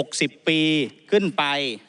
60 ปีขึ้นไป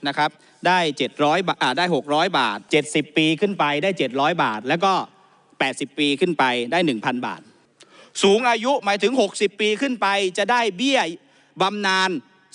นะครับได้700บาทอ่าได้ 600 บาท 70 ปีขึ้นไปได้ 700 บาท แล้วก็ 80 ปีขึ้นไปได้ 1,000 บาท สูงอายุหมายถึง 60 ปีขึ้นไปจะได้เบี้ยบำนาญ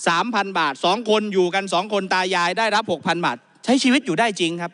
3,000 บาท 2 คนอยู่กัน 2 คนตายายได้รับ 6,000 บาท ใช้ชีวิตอยู่ได้จริงครับ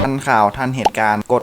ทันข่าวทันเหตุการณ์กด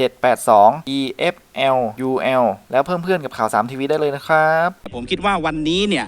782 EFLUL แล้วเพิ่มเพื่อนกับข่าว3ทีวีได้เลยนะครับ ผมคิดว่าวันนี้เนี่ย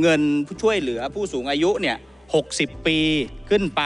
เงินผู้ช่วยเหลือผู้สูงอายุเนี่ย60 ปีขึ้นไป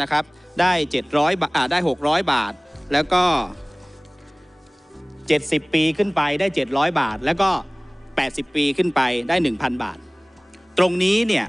นะครับ ได้ 700บาทอ่าได้ 600 บาท แล้วก็ 70 ปีขึ้นไปได้ 700 บาท แล้วก็ 80 ปีขึ้นไปได้ 1,000 บาท ตรงนี้เนี่ย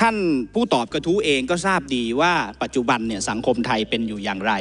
ท่านผู้ตอบกระทู้เองก็ทราบดีว่าปัจจุบันเนี่ยสังคมไทยเป็นอยู่อย่างไร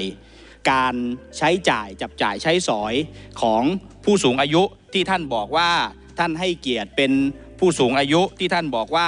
การใช้จ่ายจับจ่ายใช้สอยของผู้สูงอายุที่ท่านบอกว่าท่านให้เกียรติเป็นผู้สูงอายุที่ท่านบอกว่า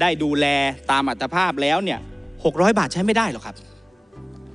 ได้ดูแลตามอัตภาพแล้วเนี่ย600 บาทใช้ไม่ได้หรอกครับ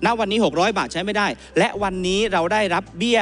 ณ วันนี้ 600 บาทใช้ไม่ได้ และวันนี้เราได้รับเบี้ย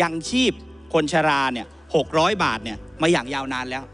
ยังชีพคนชราเนี่ย600 บาทเนี่ยมาอย่างยาวนานแล้ว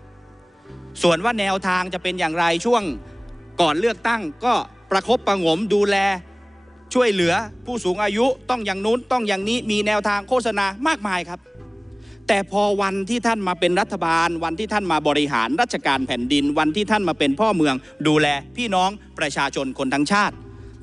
ส่วนว่าแนวทางจะเป็นอย่างไรช่วงก่อนเลือกตั้งก็ประคบประงมดูแล ช่วยเหลือผู้สูงอายุต้องอย่างนู้นต้องอย่างนี้มีแนวทางโฆษณามากมายครับ แต่พอวันที่ท่านมาเป็นรัฐบาล วันที่ท่านมาบริหารราชการแผ่นดิน วันที่ท่านมาเป็นพ่อเมือง ดูแลพี่น้องประชาชนคนทั้งชาติ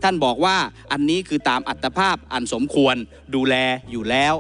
ท่านบอกว่าอันนี้คือตามอัตภาพอันสมควรดูแลอยู่แล้ว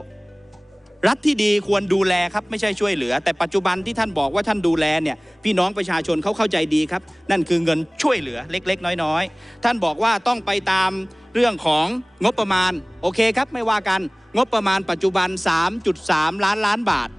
รัฐที่ดีควรดูแลครับไม่ใช่ช่วยเหลือ แต่ปัจจุบันที่ท่านบอกว่าท่านดูแลเนี่ยพี่น้องประชาชนเขาเข้าใจดีครับ นั่นคือเงินช่วยเหลือเล็ก ๆ น้อยๆ ท่านบอกว่าต้องไปตามเรื่องของงบประมาณโอเคครับไม่ว่ากันงบประมาณปัจจุบัน 3.3 ล้านล้านบาท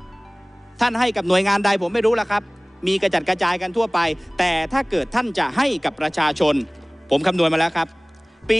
ท่านให้กับหน่วยงานใดผมไม่รู้ละครับ มีกระจัดกระจายกันทั่วไป แต่ถ้าเกิดท่านจะให้กับประชาชน ผมคำนวณมาแล้วครับ ปี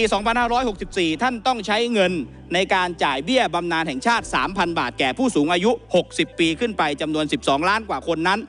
2564 ท่านต้องใช้เงินในการจ่ายเบี้ยบำนาญแห่งชาติ 3,000 บาทแก่ผู้สูงอายุ 60 ปีขึ้นไปจำนวน 12 ล้านกว่าคนนั้น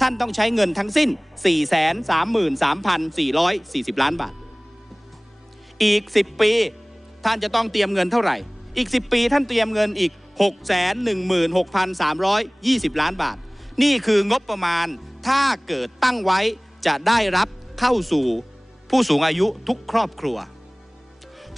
ท่านต้องใช้เงินทั้งสิ้น 433,440 ล้านบาท อีก 10 ปีท่านจะต้องเตรียมเงินเท่าไหร่ อีก 10 ปีท่านเตรียมเงินอีก 616,320 ล้านบาท นี่คืองบประมาณถ้าเกิดตั้งไว้จะได้รับเข้าสู่ผู้สูงอายุทุกครอบครัว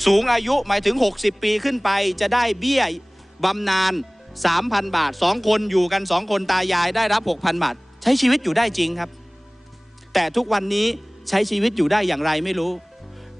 สูงอายุหมายถึง 60 ปีขึ้นไปจะได้เบี้ยบำนาญ3,000 บาท 2 คนอยู่กัน 2 คนตายายได้รับ 6,000 บาท ใช้ชีวิตอยู่ได้จริงครับ แต่ทุกวันนี้ใช้ชีวิตอยู่ได้อย่างไรไม่รู้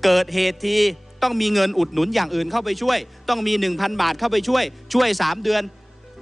เกิดเหตุทีต้องมีเงินอุดหนุนอย่างอื่นเข้าไปช่วย ต้องมี 1,000 บาทเข้าไปช่วย ช่วย 3 เดือน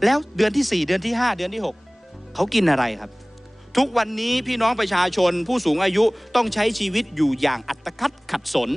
แล้วเดือนที่ 4 เดือนที่ 5 เดือนที่ 6 เขากินอะไรครับ ทุกวันนี้พี่น้องประชาชนผู้สูงอายุต้องใช้ชีวิตอยู่อย่างอัตคัดขัดสน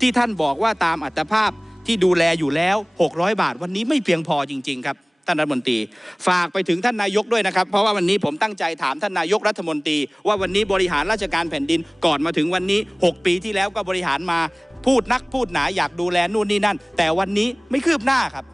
ที่ท่านบอกว่าตามอัตภาพที่ดูแลอยู่แล้ว 600 บาท วันนี้ไม่เพียงพอจริง ๆ ครับท่านรัฐมนตรี ฝากไปถึงท่านนายกด้วยนะครับ เพราะว่าวันนี้ผมตั้งใจถามท่านนายกรัฐมนตรี ว่าวันนี้บริหารราชการแผ่นดินก่อนมาถึงวันนี้ 6 ปีที่แล้วก็บริหารมาพูดนักพูดหนาอยากดูแลนู่นนี่นั่น แต่วันนี้ไม่คืบหน้าครับ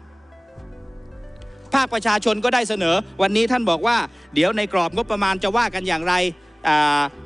ภาคประชาชนก็ได้เสนอ วันนี้ท่านบอกว่า เดี๋ยวในกรอบงบประมาณจะว่ากันอย่างไร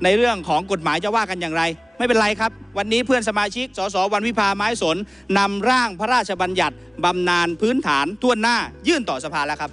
ในเรื่องของกฎหมายจะว่ากันอย่างไร ไม่เป็นไรครับ วันนี้เพื่อนสมาชิกสสวันวิพาไม้สนนำร่างพระราชบัญญัติบำนาญพื้นฐานทั่วหน้ายื่นต่อสภาแล้วครับ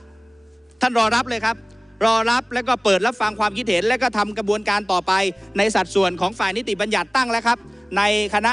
ท่านรอรับเลยครับ รอรับแล้วก็เปิดรับฟังความคิดเห็น และก็ทำกระบวนการต่อไป ในสัดส่วนของฝ่ายนิติบัญญัติตั้งแล้วครับ ในคณะ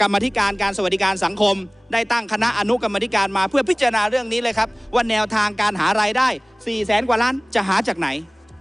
กรรมธิการการสวัสดิการสังคม ได้ตั้งคณะอนุกรรมธิการมาเพื่อพิจารณาเรื่องนี้เลยครับว่าแนวทางการหารายได้4ี่แสนกว่าล้านจะหาจากไหน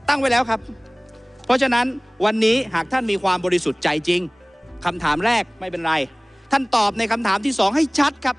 ตั้งไว้แล้วครับ เพราะฉะนั้นวันนี้หากท่านมีความบริสุทธิ์ใจจริงคำถามแรกไม่เป็นไร ท่านตอบในคำถามที่สองให้ชัดครับ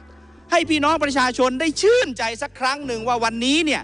ให้พี่น้องประชาชนได้ชื่นใจสักครั้งหนึ่งว่าวันนี้เนี่ย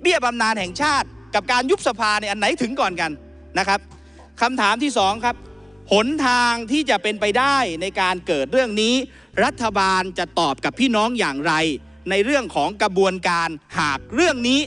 เบี้ยบำนาญแห่งชาติ กับการยุบสภาเนี่ยอันไหนถึงก่อนกันนะครับคำถามที่สองครับหนทางที่จะเป็นไปได้ในการเกิดเรื่องนี้ รัฐบาลจะตอบกับพี่น้องอย่างไร ในเรื่องของกระบวนการหากเรื่องนี้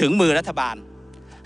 ถึงมือรัฐบาล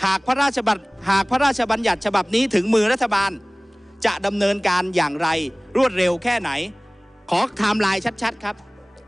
หากพระราชบัญหากพระราชบัญญัติฉบับนี้ถึงมือรัฐบาล จะดำเนินการอย่างไรรวดเร็วแค่ไหน ขอไทม์ไลน์ชัดๆครับ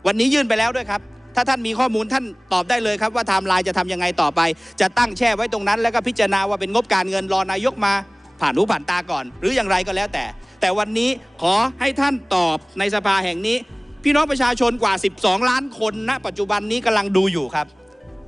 วันนี้ยื่นไปแล้วด้วยครับ ถ้าท่านมีข้อมูลท่านตอบได้เลยครับว่าไทม์ไลน์จะทำยังไงต่อไป จะตั้งแช่ไว้ตรงนั้น แล้วก็พิจารณาว่าเป็นงบการเงินรอนายกมา ผ่านหูผ่านตาก่อน หรืออย่างไรก็แล้วแต่ แต่วันนี้ขอให้ท่านตอบในสภาแห่งนี้ พี่น้องประชาชนกว่า 12 ล้านคนณปัจจุบันนี้กำลังดูอยู่ครับ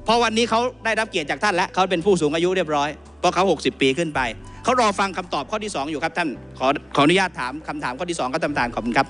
เพราะวันนี้เขาได้รับเกียรติจากท่านแล้วเขาเป็นผู้สูงอายุเรียบร้อยเพราะเขา 60 ปีขึ้นไปเขารอฟังคำตอบข้อที่ 2 อยู่ครับท่านขอขออนุญาตถามคำถามข้อที่2ครับท่านประธานขอบคุณครับ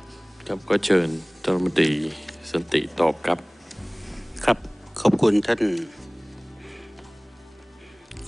ครับก็เชิญท่านรัฐมนตรีสันติตอบครับ ครับขอบคุณท่าน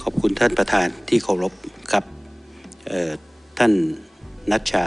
ขอบคุณท่านประธานที่เคารพครับเอ่อท่านนัชชา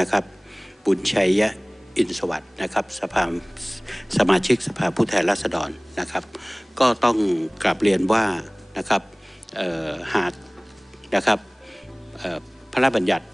นะครับ บุญชัยยะ อินสวัสด์นะครับสภาสมาชิกสภาผู้แทนราษฎรนะครับ ก็ต้องกลับเรียนว่านะครับหากนะครับพระราชบัญญัติ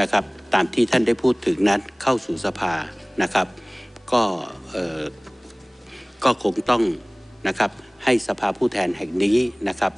นะครับตามที่ท่านได้พูดถึงนั้นเข้าสู่สภานะครับ ก็ก็คงต้องนะครับให้สภาผู้แทนแห่งนี้นะครับ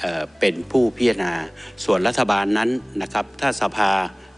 เเป็นผู้พิจารณาส่วนรัฐบาลนั้นนะครับ ถ้าสภา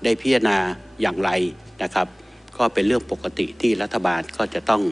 ได้พิจารณาอย่างไรนะครับ ก็เป็นเรื่องปกติที่รัฐบาลก็จะต้อง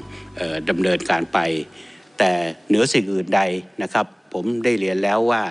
ออดำเนินการไป แต่เหนือสิ่งอื่นใดนะครับ ผมได้เรียนแล้วว่า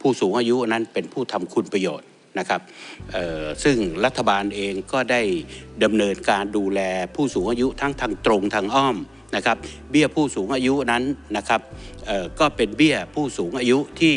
ผู้สูงอายุนั้นเป็นผู้ทำคุณประโยชน์นะครับซึ่งรัฐบาลเองก็ได้ดำเนินการดูแลผู้สูงอายุทั้งทางตรงทางอ้อมนะครับเบี้ยผู้สูงอายุนั้นนะครับก็เป็นเบี้ยผู้สูงอายุที่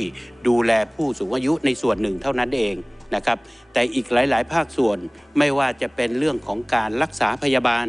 ดูแลผู้สูงอายุในส่วนหนึ่งเท่านั้นเอง นะครับ แต่อีกหลาย ๆ ภาคส่วนไม่ว่าจะเป็นเรื่องของการรักษาพยาบาล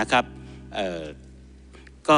นะครับก็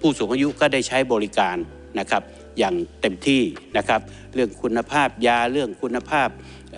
ผู้สูงอายุก็ได้ใช้บริการนะครับอย่างเต็มที่นะครับ เรื่องคุณภาพยาเรื่องคุณภาพ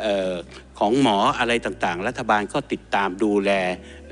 ออของหมออะไรต่างๆ รัฐบาลก็ติดตามดูแล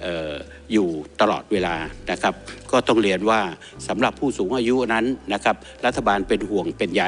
อออยู่ตลอดเวลานะครับ ก็ต้องเรียนว่าสำหรับผู้สูงอายุนั้นนะครับ รัฐบาลเป็นห่วงเป็นใย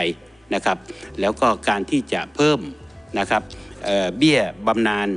นะครับ แล้วก็การที่จะเพิ่มนะครับ เบี้ยบำนาญ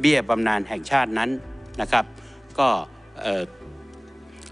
เบี้ยบำนาญแห่งชาตินั้นนะครับ ก็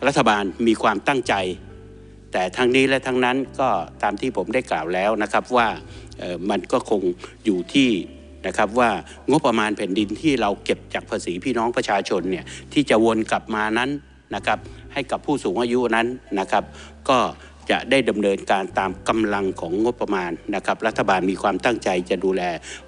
รัฐบาลมีความตั้งใจ แต่ทั้งนี้และทั้งนั้นก็ตามที่ผมได้กล่าวแล้วนะครับว่ามันก็คงอยู่ที่นะครับว่างบประมาณแผ่นดินที่เราเก็บจากภาษีพี่น้องประชาชนเนี่ยที่จะวนกลับมานั้นนะครับให้กับผู้สูงอายุนั้นนะครับ ก็ จะได้ดำเนินการตามกำลังของงบประมาณนะครับ รัฐบาลมีความตั้งใจจะดูแล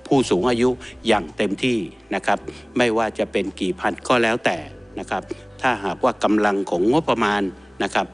ผู้สูงอายุอย่างเต็มที่นะครับ ไม่ว่าจะเป็นกี่พันก็แล้วแต่นะครับ ถ้าหากว่ากำลังของงบประมาณนะครับ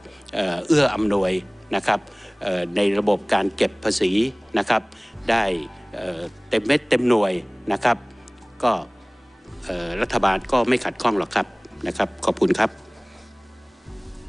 เอื้ออำนวยนะครับในระบบการเก็บภาษีนะครับ ได้เต็มเม็ดเต็มหน่วยนะครับ ก็รัฐบาลก็ไม่ขัดข้องหรอกครับนะครับ ขอบคุณครับ